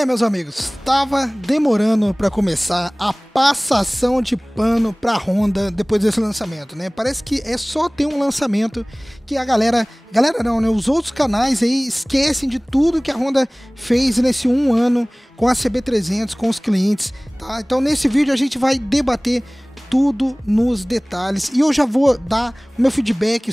É, meus amigos, estava demorando para começar a passação de pano para Honda depois desse lançamento, né? Parece que é só ter um lançamento que a galera, galera não, né? Os outros canais aí esquecem de tudo que a Honda fez nesse um ano com a CB300, com os clientes, tá? Então nesse vídeo a gente vai debater tudo nos detalhes. E eu já vou dar o meu feedback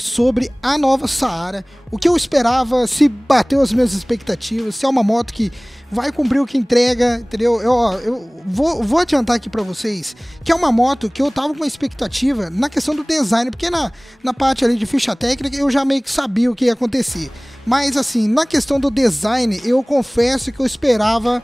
sobre a nova Saara. O que eu esperava, se bateu as minhas expectativas, se é uma moto que vai cumprir o que entrega, entendeu? Eu, eu vou, vou adiantar aqui para vocês que é uma moto que eu tava com uma expectativa na questão do design, porque na, na parte ali de ficha técnica eu já meio que sabia o que ia acontecer. Mas assim, na questão do design, eu confesso que eu esperava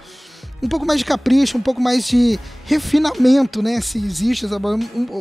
um pouco mais de capricho, um pouco mais de refinamento, né? Se existe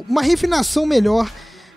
uma refinação melhor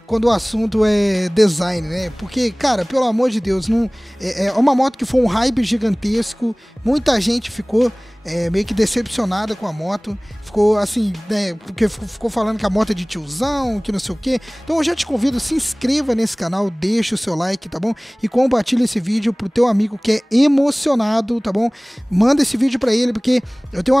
quando o assunto é design, né? Porque, cara, pelo amor de Deus, não, é, é uma moto que foi um hype gigantesco, muita gente ficou é, meio que decepcionada com a moto, ficou assim, né? Porque ficou falando que a moto é de tiozão, que não sei o que. Então eu já te convido, se inscreva nesse canal, deixa o seu like, tá bom? E compartilha esse vídeo pro teu amigo que é emocionado, tá bom? Manda esse vídeo para ele, porque eu tenho um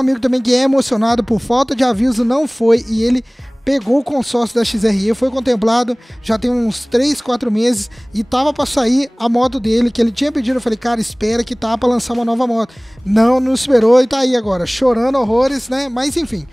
amigo também que é emocionado por falta de aviso, não foi, e ele pegou o consórcio da XRE, foi contemplado já tem uns 3, 4 meses e tava para sair a moto dele que ele tinha pedido. Eu falei, cara, espera que tá para lançar uma nova moto. Não, não esperou e tá aí agora, chorando horrores, né? Mas enfim.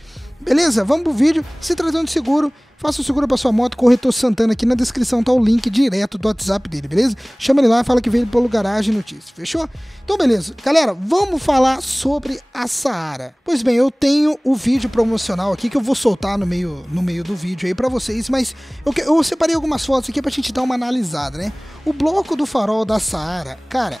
Beleza? Vamos pro vídeo. Se tratando de seguro, faça o seguro para sua moto. Corretor Santana aqui na descrição tá o link direto do WhatsApp dele, beleza? Chama ele lá fala que veio pelo Garagem Notícias, fechou? Então, beleza. Galera, vamos falar sobre a Saara. Pois bem, eu tenho o vídeo promocional aqui que eu vou soltar no meio, no meio do vídeo aí para vocês, mas eu, eu separei algumas fotos aqui pra gente dar uma analisada, né? O bloco do farol da Saara, cara,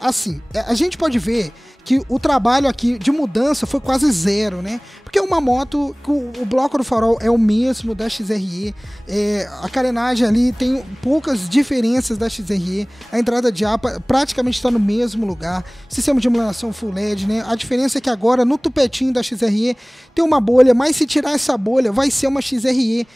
assim, é, a gente pode ver que o trabalho aqui de mudança foi quase zero, né? Porque é uma moto, o, o bloco do farol é o mesmo da XRE, é, a carenagem ali tem poucas diferenças da XRE, a entrada de ar praticamente está no mesmo lugar, sistema de iluminação full LED, né? A diferença é que agora no tupetinho da XRE tem uma bolha, mas se tirar essa bolha vai ser uma XRE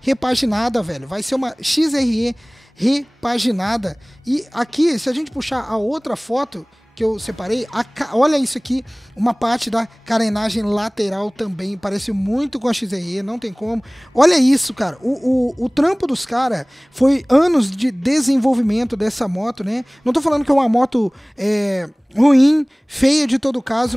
repaginada, velho, vai ser uma XRE repaginada. E aqui, se a gente puxar a outra foto, que eu separei, a, olha isso aqui, uma parte da carenagem lateral também, parece muito com a XRE, não tem como. Olha isso, cara, o, o, o trampo dos caras foi anos de desenvolvimento dessa moto, né? Não tô falando que é uma moto é, ruim, feia de todo caso,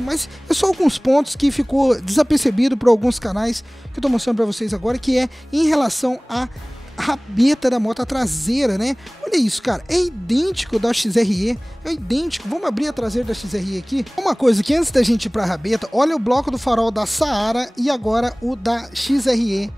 mas é só alguns pontos que ficou desapercebido por alguns canais que eu tô mostrando para vocês agora, que é em relação a rabeta da moto, a traseira, né? Olha isso, cara, é idêntico da XRE, é idêntico. Vamos abrir a traseira da XRE aqui. Uma coisa que antes da gente ir pra rabeta, olha o bloco do farol da Saara e agora o da XRE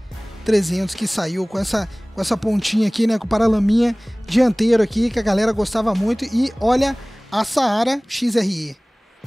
300 que saiu com essa com essa pontinha aqui, né, com o paralaminha dianteiro aqui que a galera gostava muito e olha a Saara XRE.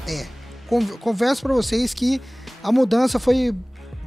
É, converso para vocês que a mudança foi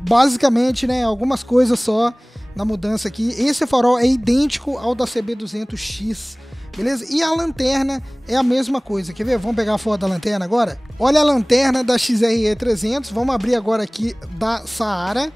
basicamente, né, algumas coisas só na mudança aqui. Esse farol é idêntico ao da CB200X, beleza? E a lanterna é a mesma coisa. Quer ver? Vamos pegar a foto da lanterna agora? Olha a lanterna da XRE 300. Vamos abrir agora aqui da Saara.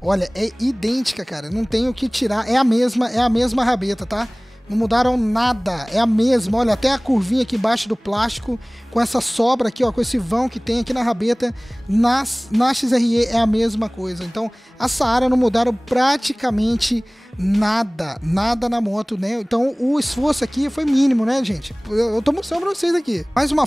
Olha, é idêntica, cara. Não tem o que tirar. É a mesma, é a mesma rabeta, tá? Não mudaram nada, é a mesma. Olha, até a curvinha aqui embaixo do plástico, com essa sobra aqui, ó, com esse vão que tem aqui na rabeta, nas, na XRE é a mesma coisa. Então, a Saara não mudaram praticamente nada, nada na moto, né? Então, o esforço aqui foi mínimo, né, gente? Eu, eu tô mostrando pra vocês aqui. Mais uma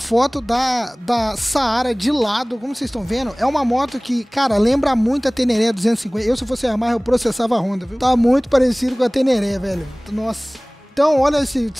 foto da, da Saara de lado, como vocês estão vendo. É uma moto que, cara, lembra muito a Teneré 250. Eu, se fosse armar, eu processava a Honda, viu? Tá muito parecido com a Teneré, velho. Nossa. Então, olha esse.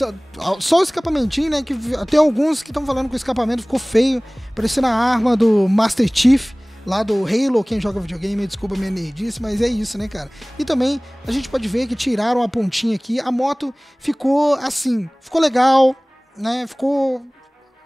Só o escapamentinho, né? Que tem alguns que estão falando que o escapamento ficou feio, parecendo a arma do Master Chief, lá do Halo. Quem joga videogame, desculpa minha nerdice, mas é isso, né, cara? E também a gente pode ver que tiraram a pontinha aqui. A moto ficou assim, ficou legal, né? Ficou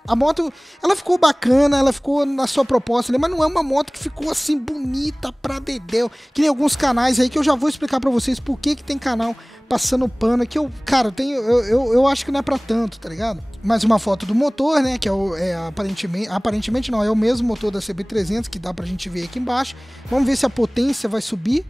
a moto, ela ficou bacana, ela ficou na sua proposta, mas não é uma moto que ficou assim bonita pra dedéu. Que nem alguns canais aí que eu já vou explicar para vocês por que, que tem canal passando pano. Que eu, cara, tenho, eu, eu, eu acho que não é pra tanto, tá ligado? Mais uma foto do motor, né? Que é, o, é aparentemente, aparentemente não, é o mesmo motor da CB300 que dá pra gente ver aqui embaixo. Vamos ver se a potência vai subir.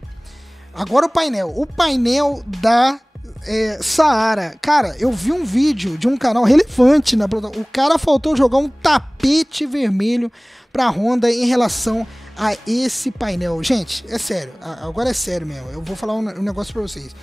Agora o painel. O painel da é, Saara. Cara, eu vi um vídeo de um canal relevante na O cara faltou jogar um tapete vermelho pra Honda em relação a esse painel. Gente, é sério. Agora é sério mesmo. Eu vou falar um negócio pra vocês.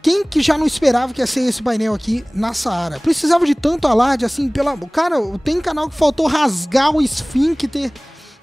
Quem que já não esperava que ia ser esse painel aqui na Saara? Precisava de tanto alarde assim, pela. Cara, tem canal que faltou rasgar o esfíncter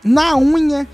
na unha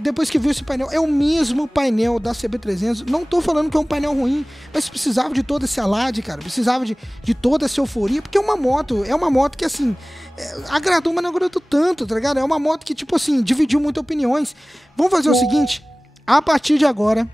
depois que viu esse painel, é o mesmo painel da CB300. Não tô falando que é um painel ruim, mas precisava de todo esse alarde, cara. Precisava de, de toda essa euforia, porque é uma moto, é uma moto que assim, é, agradou, mas não agradou tanto, tá ligado? É uma moto que, tipo assim, dividiu muitas opiniões. Vamos fazer o seguinte: a partir de agora,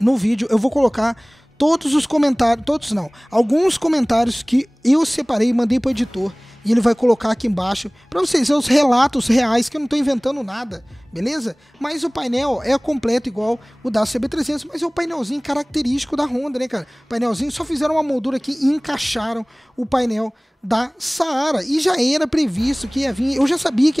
no vídeo, eu vou colocar todos os comentários, todos não, alguns comentários que eu separei e mandei pro editor e ele vai colocar aqui embaixo para vocês verem os relatos reais que eu não estou inventando nada beleza? Mas o painel é completo igual o da CB300, mas é o painelzinho característico da Honda, né, cara? Painelzinho, só fizeram uma moldura aqui e encaixaram o painel da Saara. E já era previsto que ia vir, eu já sabia que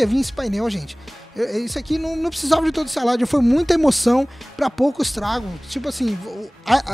ia vir esse painel, gente. Isso aqui não, não precisava de todo esse alarde, foi muita emoção para pouco estrago. Tipo assim,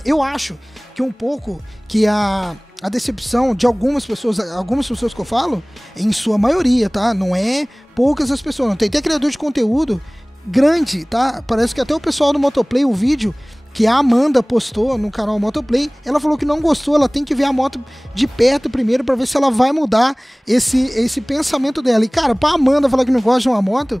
eu acho que um pouco que a a decepção de algumas pessoas, algumas pessoas que eu falo, em sua maioria, tá? Não é poucas as pessoas. Não tem até criador de conteúdo grande, tá? Parece que até o pessoal do Motoplay, o vídeo, que a Amanda postou no canal Motoplay, ela falou que não gostou, ela tem que ver a moto de perto primeiro para ver se ela vai mudar esse, esse pensamento dela. E cara, pra Amanda falar que não gosta de uma moto,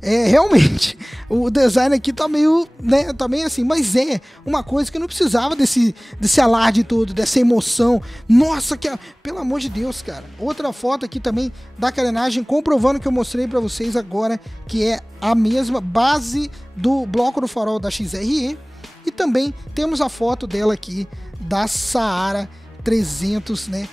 é realmente o design aqui tá meio, né, tá meio assim, mas é uma coisa que não precisava desse desse alarde todo, dessa emoção. Nossa, que pelo amor de Deus, cara. Outra foto aqui também da carenagem comprovando que eu mostrei para vocês agora, que é a mesma base do bloco do farol da XRE e também temos a foto dela aqui da Saara 300, né?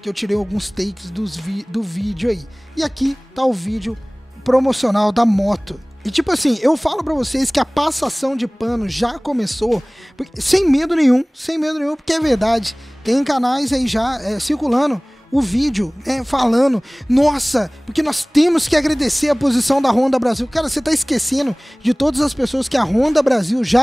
Que eu tirei alguns takes dos do vídeo aí. E aqui tá o vídeo promocional da moto. E tipo assim, eu falo para vocês que a passação de pano já começou, porque, sem medo nenhum, sem medo nenhum, porque é verdade. Tem canais aí já é, circulando o vídeo, é, falando, nossa, porque nós temos que agradecer a posição da Honda Brasil. Cara, você tá esquecendo de todas as pessoas que a Honda Brasil já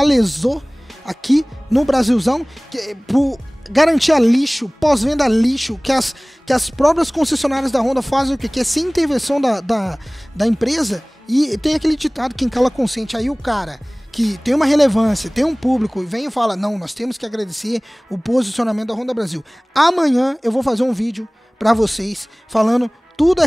lesou aqui no Brasilzão, que, por garantia lixo, pós-venda lixo, que as, que as próprias concessionárias da Honda fazem o que? Que é sem intervenção da, da, da empresa. E tem aquele ditado, quem cala consente. Aí o cara que tem uma relevância, tem um público, e vem e fala: não, nós temos que agradecer o posicionamento da Honda Brasil. Amanhã eu vou fazer um vídeo para vocês falando tudo a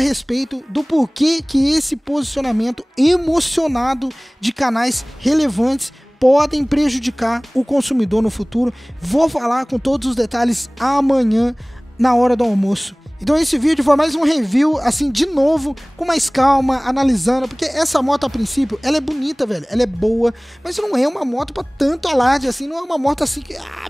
respeito do porquê que esse posicionamento emocionado de canais relevantes podem prejudicar o consumidor no futuro. Vou falar com todos os detalhes amanhã na hora do almoço. Então esse vídeo foi mais um review, assim, de novo, com mais calma, analisando, porque essa moto a princípio, ela é bonita, velho, ela é boa, mas não é uma moto para tanto alarde, assim, não é uma moto assim que, ah,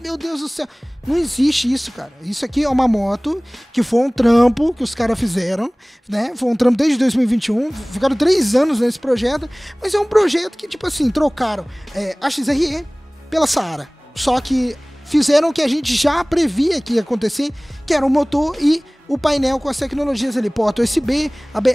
meu Deus do céu, não existe isso, cara. Isso aqui é uma moto que foi um trampo que os caras fizeram, né, foi um trampo desde 2021, ficaram três anos nesse projeto, mas é um projeto que, tipo assim, trocaram é, a XRE pela Saara, só que fizeram o que a gente já previa que ia acontecer, que era o motor e o painel com as tecnologias ali, porta USB,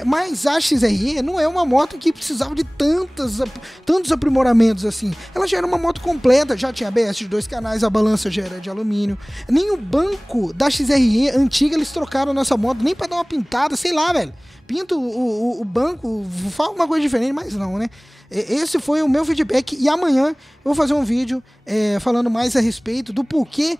mas a XRE não é uma moto que precisava de tantas, tantos aprimoramentos assim. Ela já era uma moto completa, já tinha ABS de dois canais, a balança já era de alumínio. Nem o banco da XRE antiga eles trocaram nessa moto, nem para dar uma pintada, sei lá, velho. Pinta o, o, o banco, fala uma coisa diferente, mas não, né? Esse foi o meu feedback e amanhã eu vou fazer um vídeo é, falando mais a respeito do porquê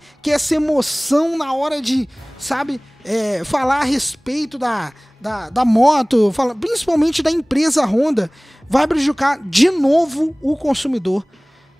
que essa emoção na hora de, sabe, é, falar a respeito da, da, da moto, fala, principalmente da empresa Honda, vai prejudicar de novo o consumidor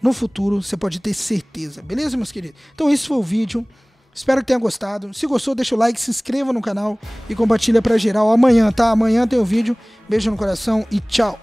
no futuro, você pode ter certeza, beleza, meus queridos? Então esse foi o vídeo. Espero que tenha gostado. Se gostou, deixa o like, se inscreva no canal e compartilha para geral. Amanhã, tá? Amanhã tem o vídeo. Beijo no coração e tchau.